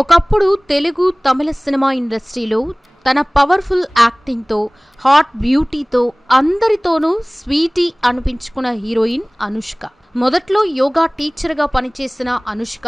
ఒకప్పుడు తెలుగు తమిళ సినిమా ఇండస్ట్రీలో తన పవర్ఫుల్ యాక్టింగ్తో హాట్ బ్యూటీతో అందరితోనూ స్వీటీ అనిపించుకున్న హీరోయిన్ అనుష్క. మొదట్లో యోగా టీచర్గా పనిచేసిన అనుష్క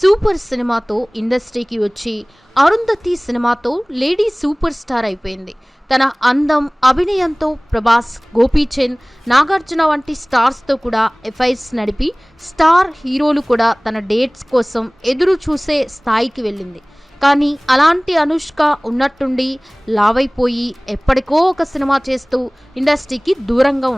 సూపర్ సినిమాతో ఇండస్ట్రీకి వచ్చి అరుంధతి సినిమాతో లేడీ సూపర్ స్టార్ అయిపోయింది. తన అందం అభినయంతో ప్రభాస్ గోపీచంద్ నాగార్జున వంటి స్టార్స్తో కూడా ఎఫ్ఐస్ నడిపి స్టార్ హీరోలు కూడా తన డేట్స్ కోసం ఎదురు చూసే స్థాయికి వెళ్ళింది. కానీ అలాంటి అనుష్క ఉన్నట్టుండి లావైపోయి ఎప్పటికో ఒక సినిమా చేస్తూ ఇండస్ట్రీకి దూరంగా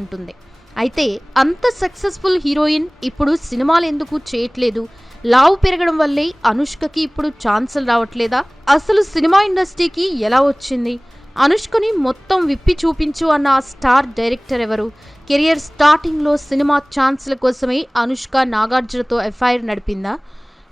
ఉంటుంది. అయితే అంత సక్సెస్ఫుల్ హీరోయిన్ ఇప్పుడు సినిమాలు ఎందుకు చేయట్లేదు? లావు పెరగడం వల్లే అనుష్కకి ఇప్పుడు ఛాన్సులు రావట్లేదా? అసలు సినిమా ఇండస్ట్రీకి ఎలా వచ్చింది? అనుష్కని మొత్తం విప్పి చూపించు అన్న స్టార్ డైరెక్టర్ ఎవరు? కెరియర్ స్టార్టింగ్లో సినిమా ఛాన్సుల కోసమే అనుష్క నాగార్జునతో ఎఫ్ఐఆర్ నడిపిందా?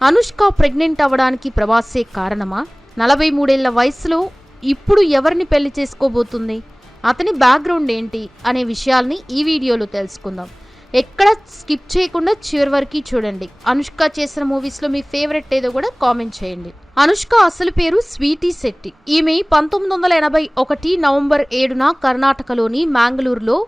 అనుష్క ప్రెగ్నెంట్ అవ్వడానికి ప్రభాసే కారణమా? నలభై మూడేళ్ళ వయసులో ఇప్పుడు ఎవరిని పెళ్ళి చేసుకోబోతుంది? అతని బ్యాక్గ్రౌండ్ ఏంటి అనే విషయాల్ని ఈ వీడియోలో తెలుసుకుందాం. ఎక్కడ స్కిప్ చేయకుండా చివరి వరకు చూడండి. అనుష్క చేసిన మూవీస్లో మీ ఫేవరెట్ ఏదో కూడా కామెంట్ చేయండి. అనుష్క అసలు పేరు స్వీటీ శెట్టి. ఈమె పంతొమ్మిది వందల ఎనభై ఒకటి నవంబర్ ఏడున కర్ణాటకలోని మ్యాంగళూరులో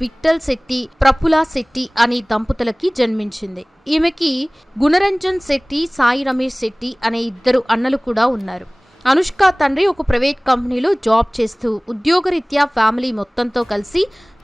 విఠల్ శెట్టి ప్రఫుల శెట్టి అనే దంపతులకి జన్మించింది. ఈమెకి గుణరంజన్ శెట్టి సాయి రమేష్ శెట్టి అనే ఇద్దరు అన్నలు కూడా ఉన్నారు. అనుష్క తండ్రి ఒక ప్రైవేట్ కంపెనీలో జాబ్ చేస్తూ ఉద్యోగరీత్యా ఫ్యామిలీ మొత్తంతో కలిసి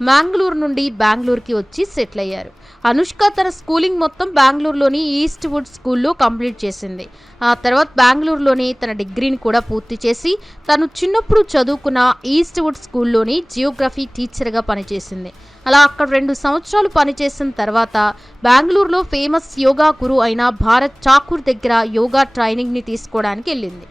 మ్యాంగ్లూరు నుండి బెంగళూరుకి వచ్చి సెటిల్ అయ్యారు. అనుష్క తన స్కూలింగ్ మొత్తం బెంగళూరులోని ఈస్ట్ వుడ్ స్కూల్లో కంప్లీట్ చేసింది. ఆ తర్వాత బెంగళూరులోని తన డిగ్రీని కూడా పూర్తి చేసి తను చిన్నప్పుడు చదువుకున్న ఈస్ట్ వుడ్ స్కూల్లోని జియోగ్రఫీ టీచర్గా పనిచేసింది. అలా అక్కడ రెండు సంవత్సరాలు పనిచేసిన తర్వాత బెంగళూరులో ఫేమస్ యోగా గురు అయిన భారత్ ఠాకూర్ దగ్గర యోగా ట్రైనింగ్ని తీసుకోవడానికి వెళ్ళింది.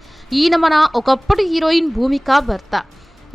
ఈయన మన ఒకప్పటి హీరోయిన్ భూమిక భర్త.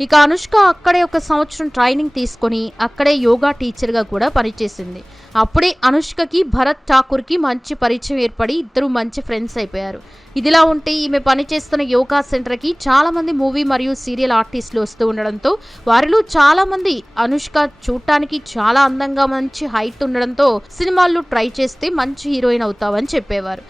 ఇక అనుష్క అక్కడే ఒక సంవత్సరం ట్రైనింగ్ తీసుకొని అక్కడే యోగా టీచర్గా కూడా పనిచేసింది. అప్పుడే అనుష్కకి భరత్ ఠాకూర్కి మంచి పరిచయం ఏర్పడి ఇద్దరు మంచి ఫ్రెండ్స్ అయిపోయారు. ఇదిలా ఉంటే ఈమె పనిచేస్తున్న యోగా సెంటర్కి చాలామంది మూవీ మరియు సీరియల్ ఆర్టిస్టులు వస్తూ ఉండడంతో వారిలో చాలామంది అనుష్క చూడటానికి చాలా అందంగా మంచి హైట్ ఉండడంతో సినిమాల్లో ట్రై చేస్తే మంచి హీరోయిన్ అవుతావని చెప్పేవారు.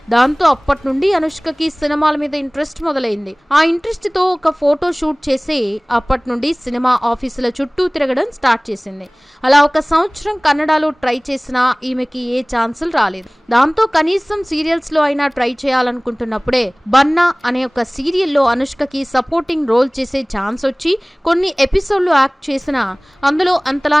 దాంతో అప్పటి నుండి అనుష్కకి సినిమాల మీద ఇంట్రెస్ట్ మొదలైంది. ఆ ఇంట్రెస్ట్తో ఒక ఫోటో షూట్ చేసి అప్పటి నుండి సినిమా ఆఫీసుల చుట్టూ తిరగడం స్టార్ట్ చేసింది. అలా ఒక సంవత్సరం కన్నడలో ట్రై చేసినా ఈమెకి ఏ ఛాన్సులు రాలేదు. దాంతో కనీసం సీరియల్స్లో అయినా ట్రై చేయాలనుకుంటున్నప్పుడే బన్నా అనే ఒక సీరియల్లో అనుష్కకి సపోర్టింగ్ రోల్ చేసే ఛాన్స్ వచ్చి కొన్ని ఎపిసోడ్లు యాక్ట్ చేసినా అందులో అంతలా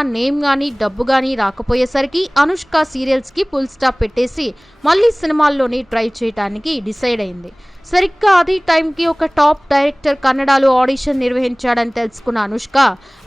నేమ్ కానీ డబ్బు కానీ రాకపోయేసరికి అనుష్క సీరియల్స్కి ఫుల్ స్టాప్ పెట్టేసి మళ్ళీ సినిమాల్లోనే ట్రై చేయడానికి డిసైడ్ అయింది. సరిగ్గా అదే టైంకి ఒక టాప్ డైరెక్టర్ కన్నడలో ఆడిషన్ నిర్వహించాడని తెలుసుకున్న అనుష్క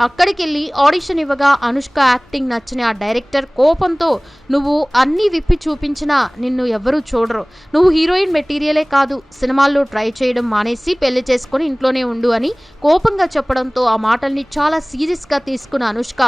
అక్కడికి వెళ్ళి ఆడిషన్ ఇవ్వగా అనుష్క యాక్టింగ్ నచ్చిన ఆ డైరెక్టర్ కోపంతో నువ్వు అన్నీ విప్పి చూపించినా నిన్ను ఎవ్వరూ చూడరు. నువ్వు హీరోయిన్ మెటీరియలే కాదు సినిమాల్లో ట్రై చేయడం మానేసి పెళ్ళి చేసుకుని ఇంట్లోనే ఉండు అని కోపంగా చెప్పడంతో ఆ మాటల్ని చాలా సీరియస్గా తీసుకున్న అనుష్క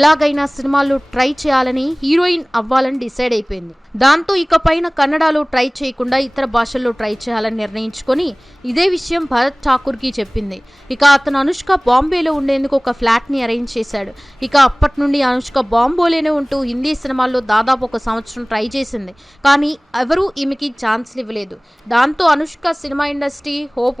ఎలాగైనా సినిమాల్లో ట్రై చేయాలని హీరోయిన్ అవ్వాలని డిసైడ్ అయిపోయింది. దాంతో ఇక పైన కన్నడలో ట్రై చేయకుండా ఇతర భాషల్లో ట్రై చేయాలని నిర్ణయించుకొని ఇదే విషయం భరత్ ఠాకూర్కి చెప్పింది. ఇక అతను అనుష్క బాంబేలో ఉండేందుకు ఒక ఫ్లాట్ని అరేంజ్ చేశాడు. ఇక అప్పటి నుండి అనుష్క బాంబేలోనే ఉంటూ హిందీ సినిమాల్లో దాదాపు ఒక సంవత్సరం ట్రై చేసింది. కానీ ఎవరూ ఈమెకి ఛాన్స్లు ఇవ్వలేదు. దాంతో అనుష్క సినిమా ఇండస్ట్రీ హోప్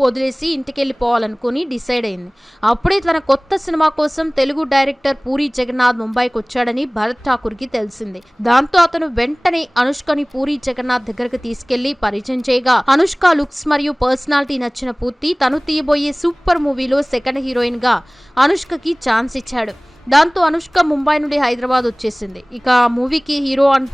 వదిలేసి ఇంటికెళ్ళిపోవాలనుకుని డిసైడ్ అయింది. అప్పుడే తన కొత్త సినిమా కోసం తెలుగు డైరెక్టర్ పూరి జగన్నాథ్ ముంబైకి వచ్చాడని భరత్ ఠాకూర్కి తెలిసింది. దాంతో అతను వెంటనే అనుష్కని పూరి జగన్నాథ్ దగ్గరకు తీసుకెళ్ళి పరిచయం చేయగా అనుష్క లుక్స్ మరియు పర్సనాలిటీ నచ్చిన పూర్తి తను తీయబోయే సూపర్ మూవీలో సెకండ్ హీరోయిన్గా అనుష్కకి ఛాన్స్ ఇచ్చాడు. దాంతో అనుష్క ముంబై నుండి హైదరాబాద్ వచ్చేసింది. ఇక ఆ మూవీకి హీరో అండ్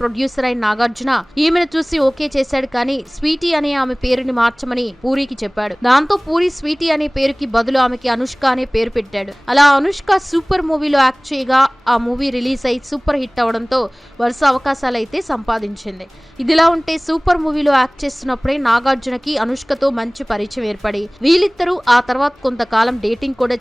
ప్రొడ్యూసర్ అయిన నాగార్జున ఈమెను చూసి ఓకే చేశాడు కానీ స్వీటీ అనే ఆమె పేరుని మార్చమని పూరికి చెప్పాడు. దాంతో పూరి స్వీటీ అనే పేరుకి బదులు ఆమెకి అనుష్క అనే పేరు పెట్టాడు. అలా అనుష్క సూపర్ మూవీలో యాక్ట్ చేయగా ఆ మూవీ రిలీజ్ అయి సూపర్ హిట్ అవడంతో వరుస అవకాశాలు అయితే సంపాదించింది. ఇదిలా ఉంటే సూపర్ మూవీలో యాక్ట్ చేస్తున్నప్పుడే నాగార్జునకి అనుష్కతో మంచి పరిచయం ఏర్పడి వీళ్ళిద్దరూ ఆ తర్వాత కొంతకాలం డేటింగ్ కూడా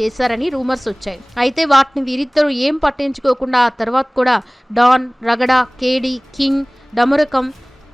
చేశారని రూమర్స్ వచ్చాయి. అయితే వాటిని వీరి ఇద్దరు ఏం పట్టించుకోకుండా ఆ తర్వాత కూడా డాన్ రగడ కేడి కింగ్ డమరకం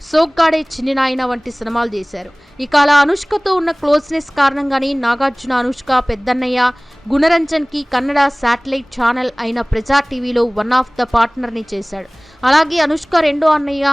సోగ్గాడే చిన్ని నాయన వంటి సినిమాలు చేశారు. ఇక అలా అనుష్కతో ఉన్న క్లోజ్నెస్ కారణంగానే నాగార్జున అనుష్క పెద్దన్నయ్య గుణరంజన్కి కన్నడ శాటిలైట్ ఛానల్ అయిన ప్రజా టీవీలో వన్ ఆఫ్ ద పార్ట్నర్ని చేశాడు. అలాగే అనుష్క రెండో అన్నయ్య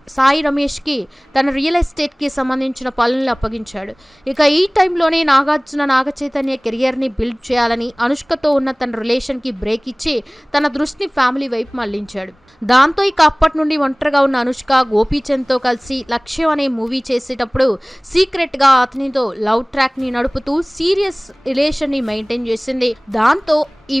సాయి రమేష్కి తన రియల్ ఎస్టేట్కి సంబంధించిన పనులను అప్పగించాడు. ఇక ఈ టైంలోనే నాగార్జున నాగచైతన్య కెరియర్ని బిల్డ్ చేయాలని అనుష్కతో ఉన్న తన రిలేషన్కి బ్రేక్ ఇచ్చి తన దృష్టిని ఫ్యామిలీ వైపు మళ్ళించాడు. దాంతో ఇక అప్పటి నుండి ఒంటరిగా ఉన్న అనుష్క గోపీచంద్తో కలిసి లక్ష్యం అనే మూవీ చేసేటప్పుడు సీక్రెట్గా అతనితో లవ్ ట్రాక్ని నడుపుతూ సీరియస్ రిలేషన్ని మెయింటైన్ చేసింది. దాంతో ఈ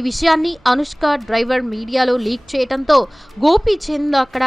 విషయాన్ని అనుష్క డ్రైవర్ మీడియాలో లీక్ చేయడంతో గోపీచంద్ అక్కడ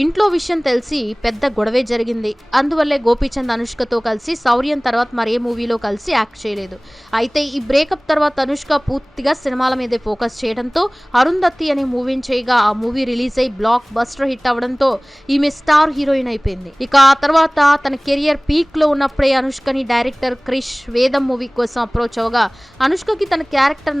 ఇంట్లో విషయం తెలిసి పెద్ద గొడవే జరిగింది. అందువల్లే గోపీచంద్ అనుష్కతో కలిసి శౌర్యం తర్వాత మరే మూవీలో కలిసి యాక్ట్ చేయలేదు. అయితే ఈ బ్రేకప్ తర్వాత అనుష్క పూర్తిగా సినిమాల మీదే ఫోకస్ చేయడంతో అరుంధతి అనే మూవీని చేయగా ఆ మూవీ రిలీజ్ అయి బ్లాక్ బస్టర్ హిట్ అవడంతో ఈమె స్టార్ హీరోయిన్ అయిపోయింది. ఇక ఆ తర్వాత తన కెరియర్ పీక్లో ఉన్నప్పుడే అనుష్కని డైరెక్టర్ క్రిష్ వేదం మూవీ కోసం అప్రోచ్ అవగా అనుష్కకి తన క్యారెక్టర్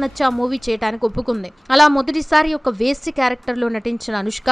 నచ్చి ఆ మూవీ చేయడానికి ఒప్పుకుంది. అలా మొదటిసారి ఒక వేసి క్యారెక్టర్లో నటించిన అనుష్క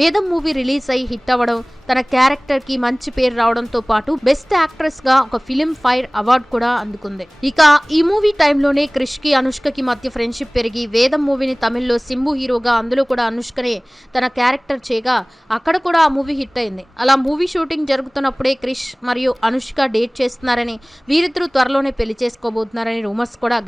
వేదం మూవీ రిలీజ్ సై హిట్ అవ్వడం తన క్యారెక్టర్కి మంచి పేరు రావడంతో పాటు బెస్ట్ యాక్ట్రెస్గా ఒక ఫిలిం ఫైర్ అవార్డు కూడా అందుకుంది. ఇక ఈ మూవీ టైంలోనే క్రిష్కి అనుష్కకి మధ్య ఫ్రెండ్షిప్ పెరిగి వేదం మూవీని తమిళ్ళో సింబు హీరోగా అందులో కూడా అనుష్కనే తన క్యారెక్టర్ చేయగా అక్కడ కూడా ఆ మూవీ హిట్ అయింది. అలా మూవీ షూటింగ్ జరుగుతున్నప్పుడే క్రిష్ మరియు అనుష్క డేట్ చేస్తున్నారని వీరిద్దరూ త్వరలోనే పెళ్ళి చేసుకోబోతున్నారని రూమర్స్ కూడా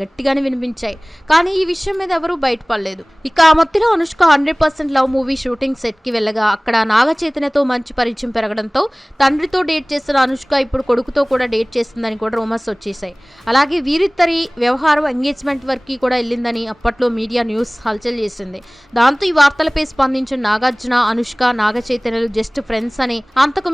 గట్టిగానే వినిపించాయి. కానీ ఈ విషయం మీద ఎవరూ బయటపడలేదు. ఇక ఆ మధ్యలో Anushka hundred percent love movie shooting సెట్కి వెళ్ళగా అక్కడ నాగ భావచేతనతో మంచి పరిచయం పెరగడంతో తండ్రితో డేట్ చేస్తున్న అనుష్క ఇప్పుడు కొడుకుతో కూడా డేట్ చేస్తుందని కూడా రూమర్స్ వచ్చేసాయి అలాగే వీరిద్దరి వ్యవహారం ఎంగేజ్మెంట్ వరకు కూడా వెళ్ళిందని అప్పట్లో మీడియా న్యూస్ హల్చల్ చేసింది. దాంతో ఈ వార్తలపై స్పందించిన నాగార్జున అనుష్క నాగచైతన్యలు జస్ట్ ఫ్రెండ్స్ అని అంతకు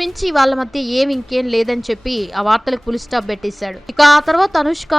మించి వాళ్ళ మధ్య ఏం ఇంకేం లేదని చెప్పి ఆ వార్తలకు పులి స్టాప్ పెట్టేశాడు. ఇక ఆ తర్వాత అనుష్క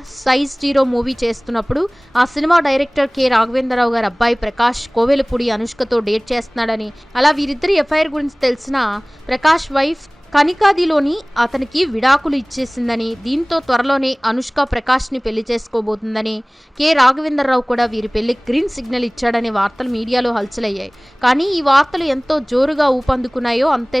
సైజ్ జీరో మూవీ చేస్తున్నప్పుడు ఆ సినిమా డైరెక్టర్ కె. రాఘవేంద్రరావు గారి అబ్బాయి ప్రకాష్ కోవెలపూడి అనుష్కతో డేట్ చేస్తున్నాడని అలా వీరిద్దరి ఎఫ్ఐఆర్ గురించి తెలిసిన ప్రకాష్ వైఫ్ కనికాదిలోని అతనికి విడాకులు ఇచ్చేసిందని దీంతో త్వరలోనే అనుష్క ప్రకాష్ని పెళ్ళి చేసుకోబోతుందని కె. రాఘవేంద్రరావు కూడా వీరి పెళ్ళి గ్రీన్ సిగ్నల్ ఇచ్చాడనే వార్తలు మీడియాలో హల్చలయ్యాయి. కానీ ఈ వార్తలు ఎంతో జోరుగా ఊపందుకున్నాయో అంతే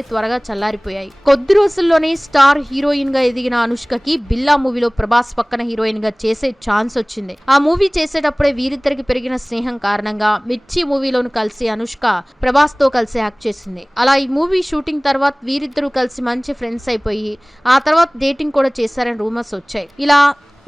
త్వరగా చల్లారిపోయాయి. కొద్ది రోజుల్లోనే స్టార్ హీరోయిన్గా ఎదిగిన అనుష్కకి బిల్లా మూవీలో ప్రభాస్ పక్కన హీరోయిన్గా చేసే ఛాన్స్ వచ్చింది. ఆ మూవీ చేసేటప్పుడే వీరిద్దరికి పెరిగిన స్నేహం కారణంగా మిర్చి మూవీలోను కలిసి అనుష్క ప్రభాస్తో కలిసి యాక్ట్ చేసింది. అలా ఈ మూవీ షూటింగ్ తర్వాత వీరిద్దరూ కలిసి మంచి ఫ్రెండ్స్ అయిపోయి ఆ తర్వాత డేటింగ్ కూడా చేశారని రూమర్స్ వచ్చాయి. ఇలా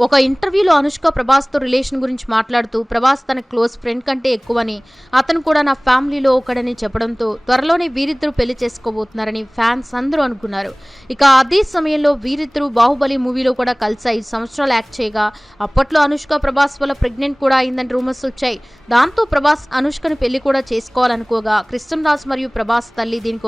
ఒక ఇంటర్వ్యూలో అనుష్క ప్రభాస్తో రిలేషన్ గురించి మాట్లాడుతూ ప్రభాస్ తన క్లోజ్ ఫ్రెండ్ కంటే ఎక్కువని అతను కూడా నా ఫ్యామిలీలో ఒకడని చెప్పడంతో త్వరలోనే వీరిద్దరూ పెళ్ళి చేసుకోబోతున్నారని ఫ్యాన్స్ అందరూ అనుకున్నారు. ఇక అదే సమయంలో వీరిద్దరూ బాహుబలి మూవీలో కూడా కలిసి ఐదు సంవత్సరాలు యాక్ట్ చేయగా అప్పట్లో అనుష్క ప్రభాస్ వల్ల ప్రెగ్నెంట్ కూడా అయిందని రూమర్స్ వచ్చాయి. దాంతో ప్రభాస్ అనుష్కను పెళ్ళి కూడా చేసుకోవాలనుకోగా కృష్ణరాజ్ మరియు ప్రభాస్ తల్లి దీనికి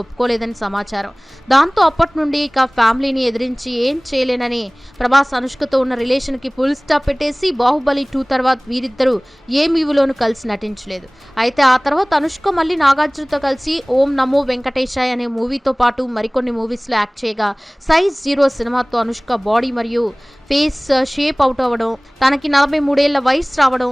ఒప్పుకోలేదని సమాచారం. దాంతో అప్పటి నుండి ఇక ఫ్యామిలీని ఎదిరించి ఏం చేయలేనని ప్రభాస్ అనుష్కతో ఉన్న రిలేషన్ కి ఫుల్ స్టాప్ పెట్టేసి బాహుబలి టూ తర్వాత వీరిద్దరూ ఏ మూవీలోనూ కలిసి నటించలేదు. అయితే ఆ తర్వాత అనుష్క మళ్ళీ నాగార్జునతో కలిసి ఓం నమో వెంకటేశాయ్ అనే మూవీతో పాటు మరికొన్ని మూవీస్లో యాక్ట్ చేయగా సైజ్ జీరో సినిమాతో అనుష్క బాడీ మరియు ఫేస్ షేప్ అవుట్ అవ్వడం తనకి నలభై మూడేళ్ళ వయసు రావడం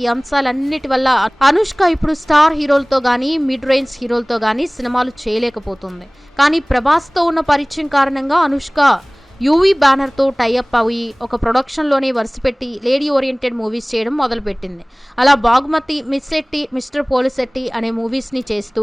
ఈ అంశాలన్నిటి వల్ల అనుష్క ఇప్పుడు స్టార్ హీరోలతో కానీ మిడ్ రేంజ్ హీరోలతో కానీ సినిమాలు చేయలేకపోతుంది. కానీ ప్రభాస్తో ఉన్న పరిచయం కారణంగా అనుష్క యూవీ బ్యానర్తో టైఅప్ అవి ఒక ప్రొడక్షన్లోనే వరుసపెట్టి లేడీ ఓరియంటెడ్ మూవీస్ చేయడం మొదలుపెట్టింది. అలా బాగ్మతి మిస్ శెట్టి మిస్టర్ పోలిశెట్టి అనే మూవీస్ని చేస్తూ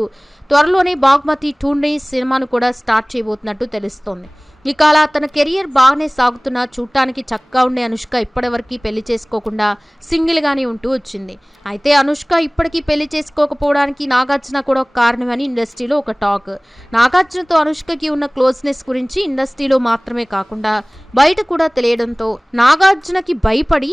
త్వరలోనే బాగ్మతి టూండే సినిమాను కూడా స్టార్ట్ చేయబోతున్నట్టు తెలుస్తోంది. ఇక అలా తన కెరియర్ బాగానే సాగుతున్నా చూడటానికి చక్కగా ఉండే అనుష్క ఇప్పటివరకు పెళ్ళి చేసుకోకుండా సింగిల్గానే ఉంటూ వచ్చింది. అయితే అనుష్క ఇప్పటికీ పెళ్ళి చేసుకోకపోవడానికి నాగార్జున కూడా ఒక కారణమని ఇండస్ట్రీలో ఒక టాక్. నాగార్జునతో అనుష్కకి ఉన్న క్లోజ్నెస్ గురించి ఇండస్ట్రీలో మాత్రమే కాకుండా బయట కూడా తెలియడంతో నాగార్జునకి భయపడి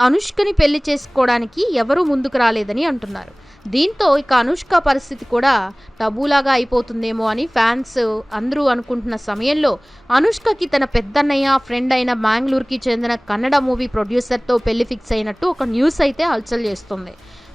అనుష్కని పెళ్ళి చేసుకోవడానికి ఎవరూ ముందుకు రాలేదని అంటున్నారు. దీంతో ఇక అనుష్క పరిస్థితి కూడా టబూలాగా అయిపోతుందేమో అని ఫ్యాన్స్ అందరూ అనుకుంటున్న సమయంలో అనుష్కకి తన పెద్దన్నయ్య ఫ్రెండ్ అయిన బెంగళూరుకి చెందిన కన్నడ మూవీ ప్రొడ్యూసర్తో పెళ్ళి ఫిక్స్ అయినట్టు ఒక న్యూస్ అయితే హల్చల్ చేస్తుంది.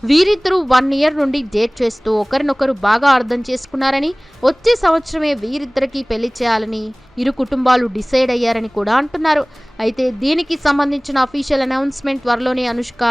వీరిద్దరూ వన్ ఇయర్ నుండి డేట్ చేస్తూ ఒకరినొకరు బాగా అర్థం చేసుకున్నారని వచ్చే సంవత్సరమే వీరిద్దరికి పెళ్ళి చేయాలని ఇరు కుటుంబాలు డిసైడ్ అయ్యారని కూడా అంటున్నారు. అయితే దీనికి సంబంధించిన అఫీషియల్ అనౌన్స్మెంట్ త్వరలోనే అనుష్క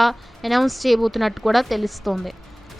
అనౌన్స్ చేయబోతున్నట్టు కూడా తెలుస్తోంది.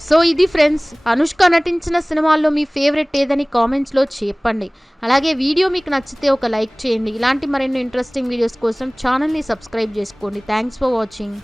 సో ఇది ఫ్రెండ్స్ అనుష్క నటించిన సినిమాల్లో మీ ఫేవరెట్ ఏదని కామెంట్స్లో చెప్పండి. అలాగే వీడియో మీకు నచ్చితే ఒక లైక్ చేయండి. ఇలాంటి మరెన్నో ఇంట్రెస్టింగ్ వీడియోస్ కోసం ఛానల్ని సబ్స్క్రైబ్ చేసుకోండి. Thanks for watching.